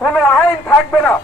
কোনো আইন থাকবে না।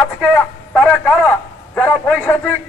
আজকে তারা কারা? যারা পৈশাচিক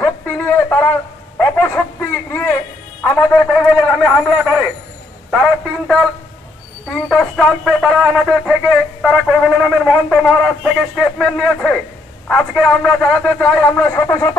শক্তি নিয়ে, তারা অপশক্তি নিয়ে আমাদের কৈবল্য নামে হামলা করে, তারা তিনটা তিনটা স্টাম্পে তারা আমাদের থেকে, তারা কৈবল্য নামের মহন্ত মহারাজ থেকে স্টেটমেন্ট নিয়েছে। আজকে আমরা জানাতে চাই, আমরা শত শত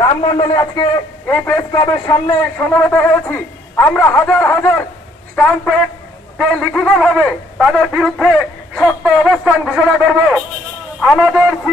রাম মন্ডলী আজকে এই প্রেস ক্লাবের সামনে সমবেত হয়েছি। আমরা হাজার হাজার স্টাম্পে লিখিত ভাবে তাদের বিরুদ্ধে শক্ত অবস্থান ঘোষণা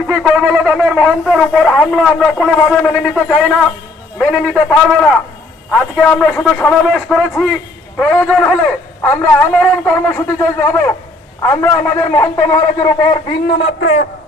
আমাদের সিসি মহন্তের উপর হামলা আমরা কোনোভাবে মেনে নিতে চাই না, মেনে নিতে পারব না। আজকে আমরা শুধু সমাবেশ করেছি। প্রয়োজন হলে আমরা আমরণ কর্মসূচি যাব আমরা আমাদের মহন্ত মহারাজের উপর ভিন্ন মাত্র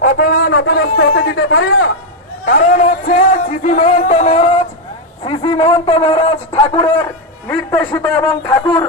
অপমান, অপদস্থ হতে দিতে পারি না। কারণ হচ্ছে সিসি মহন্ত মহারাজ, সিসি মহন্ত মহারাজ ঠাকুরের নির্দেশিত এবং ঠাকুর,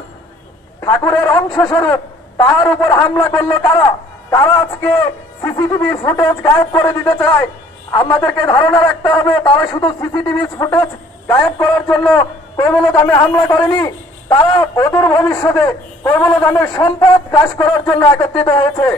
ঠাকুরের অংশস্বরূপ তার উপর হামলা করল কারা? তারা আজকে সিসিটিভি ফুটেজ গায়েব করে দিতে চায়। আমাদেরকে ধারণা রাখতে হবে, তারা শুধু সিসিটিভি ফুটেজ গায়েব করার জন্য কৈবল্য দামে হামলা করেনি, তারা অদূর ভবিষ্যতে কৈবল্য দামের সম্পদ গ্রাস করার জন্য একত্রিত হয়েছে।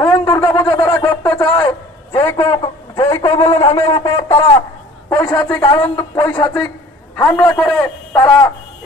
কোন দুর্গাপূজা তারা করতে চায় যে যেই কৈবল্য ধামের উপর তারা পৈশাচিক আনন্দ, পৈশাচিক হামলা করে তারা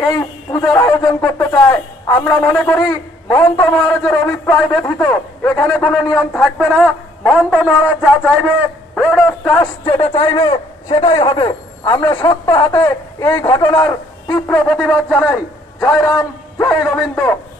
এই পূজার আয়োজন করতে চায়। আমরা মনে করি মহন্ত মহারাজের অভিপ্রায় ব্যথিত। এখানে কোনো নিয়ম থাকবে না। মহন্ত মহারাজ যা চাইবে বোর্ড অফ ট্রাস্ট যেটা চাইবে, সেটাই হবে। আমরা সত্য হাতে এই ঘটনার তীব্র প্রতিবাদ জানাই। জয় রাম, জয় গোবিন্দ,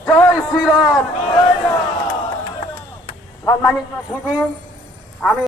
জয় শ্রীরাম। সম্মানিত আমি